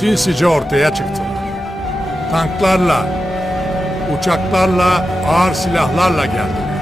sinsice ortaya çıktılar. Tanklarla, uçaklarla, ağır silahlarla geldiler.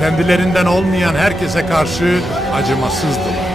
Kendilerinden olmayan herkese karşı acımasızdılar.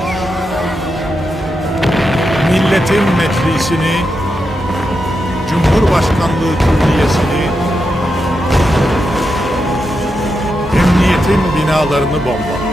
Milletin meclisini, Cumhurbaşkanlığı Külliyesini, emniyetin binalarını bombaladı.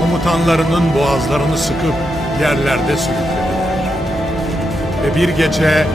Komutanlarının boğazlarını sıkıp yerlerde sürüklediler. Bir gece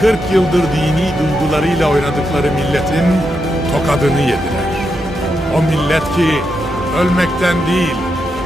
40 yıldır dini duygularıyla oynadıkları milletin tokadını yediler. O millet ki ölmekten değil,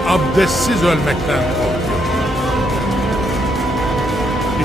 abdestsiz ölmekten korkuyor.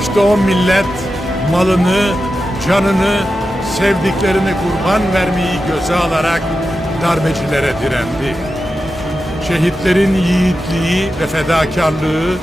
İşte o millet malını, canını, sevdiklerini kurban vermeyi göze alarak darbecilere direndi. Şehitlerin yiğitliği ve fedakarlığı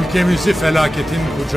ülkemizi felaketin kucağına